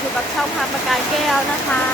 อยู่กับช่องพาประกายแก้วนะคะ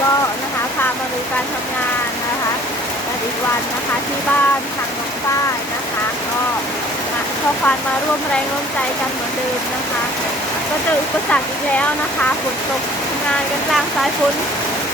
ก็นะคะพามาดูการทำงานนะคะกันอีกวันนะคะที่บ้านทางน้องป้ายนะคะ ก็มาข้อความมาร่วมแรงร่วมใจกันเหมือนเดิมนะคะ ก็เจออุปสรรคอีกแล้วนะคะฝนตกทำงานกันกลางสายฝน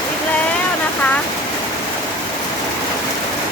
อีกแล้วนะคะ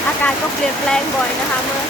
อากาศก็เปลี่ยนแปลงบ่อยนะคะ เมื่อ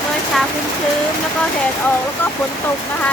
เมื่อเช้าคืนชื้นแล้วก็แดดออกแล้วก็ฝนตกนะคะ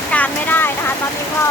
ดการไม่ได้นะคะ ตอนนี้ก็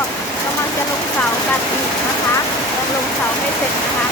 กำลังจะลงเสากันอีกนะคะยังลงเสาไม่เสร็จนะคะ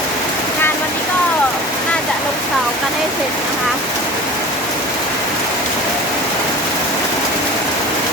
งานวันนี้ก็น่าจะลงเสากันให้เสร็จนะคะ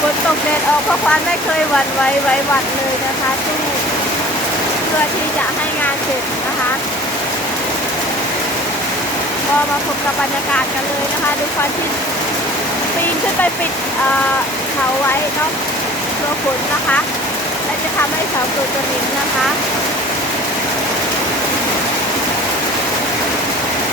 ฝนตกแดดออกเพราะควานไม่เคยหวั่นไหวไหวหวั่นเลยนะคะสู้เพื่อที่จะให้งานเสร็จนะคะก็มาพบกับบรรยากาศกันเลยนะคะ ดูความที่ปีนขึ้นไปปิดเอ่อเขาไว้เนาะ ตัวฝนนะคะและจะทำให้เสาตัวจะนิ่งนะคะ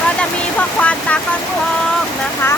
ก็จะมีพ่อควานตาก้อนทองนะคะ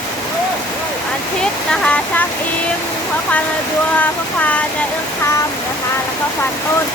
อาทิตย์นะคะช่างอิมพ่อควานเลยบัวพ่อควานจะเอื้องคำนะคะ แล้วก็ควานต้น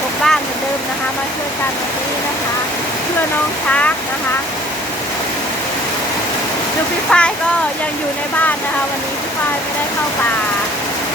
ทุกบ้านเหมือนเดิมนะคะ มาช่วยกันวันนี้นะคะ เพื่อน้องช้างนะคะดูพี่ฝ้ายก็ยังอยู่ในบ้านนะคะ วันนี้พี่ฝ้ายไม่ได้เข้าป่า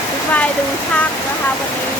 พี่ฝ้ายดูช่างนะคะ วันนี้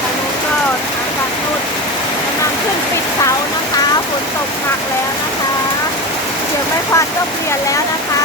ทางนู้นก็นะคะควานต้นกำลังขึ้นปิดเสานะคะฝนตกหนักแล้วนะคะเสียงไม่ควันก็เปลี่ยนแล้วนะคะ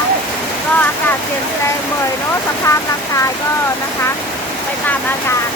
ก็อากาศเปลี่ยนแปลงบ่อยเนาะสภาพร่างกายก็นะคะ ไปตามอากาศ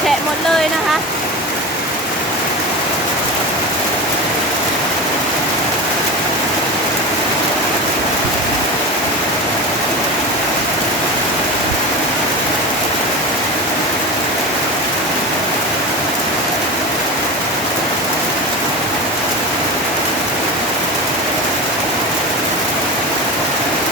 แฉะ หมดเลยนะคะ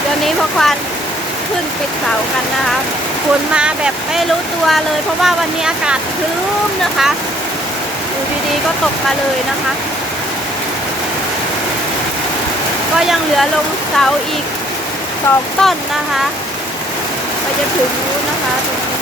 เดี๋ยวนี้พอควัน ขึ้นปิดเสากันนะคะฝนมาแบบไม่รู้ตัวเลย เพราะว่าวันนี้อากาศครึ้มนะคะอยู่ดีๆก็ตกมาเลยนะคะ ก็ยังเหลือลงเสาอีกสองต้นนะคะไปจะถึงนู้นนะคะตรงนี้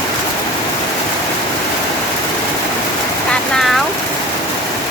อากาศหนาว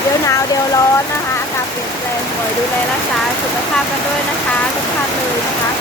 เดี๋ยวหนาวเดี๋ยวร้อนนะคะอากาศเปลี่ยนแปลงบ่อยดูแลรักษาสุขภาพกันด้วยนะคะทุกท่านเลยนะคะ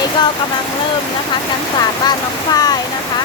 นนี้ก็กำลังเริ่มนะคะการสาดบ้านน้องฝ้ายนะคะ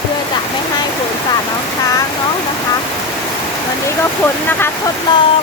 เพื่อจะไม่ให้ฝนสาดน้องช้างเนาะนะคะ วันนี้ก็ฝนนะคะทดลอง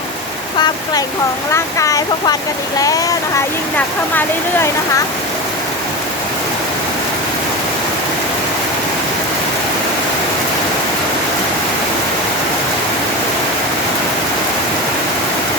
ความแกร่งของร่างกายพวกควันกันอีกแล้วนะคะ ยิ่งหนักเข้ามาเรื่อยๆนะคะ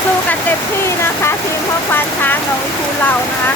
สู้กันเต็มที่นะคะ ทีมพ่อควานช้างหนองคูเหล่านะคะ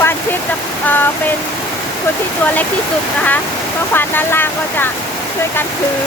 ควานชิปจะเอ่อเป็นคนที่ตัวเล็กที่สุดนะคะเพ่อควานด้านล่างก็จะช่วยกันถือ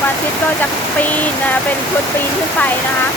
ควานชิปก็จะปีนนะเป็นคนปีนขึ้นไปนะคะ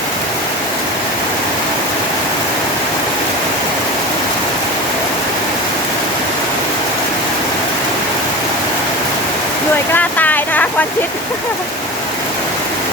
หน่วยกล้าตายนะคะควานชิป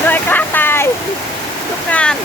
หน่วยกล้าตายทุกงาน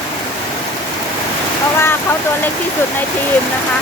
เพราะว่าเขาตัวเล็กที่สุดในทีมนะคะ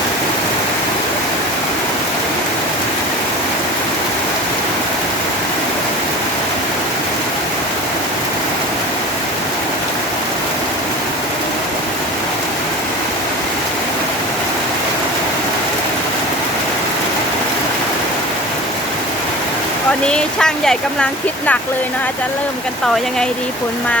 อนนี้ช่างใหญ่กำลังคิดหนักเลยนะคะ จะเริ่มกันต่อยังไงดีฝนมา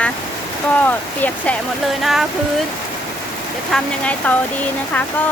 ก็เปียกแฉะหมดเลยนะคะพื้น จะทำยังไงต่อดีนะคะ ก็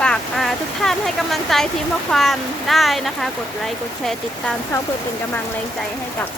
ฝากทุกท่านให้กำลังใจทีมพ่อควานได้นะคะ กดไลค์กดแชร์ติดตามเข้าเพื่อเป็นกำลังแรงใจให้กับ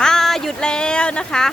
อ่าหยุดแล้วนะคะ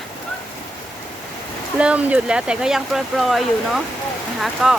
เริ่มหยุดแล้วแต่ก็ยังโปรยๆอยู่เนาะนะคะ ก็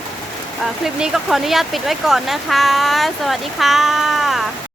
คลิปนี้ก็ขออนุญาตปิดไว้ก่อนนะคะ สวัสดีค่ะ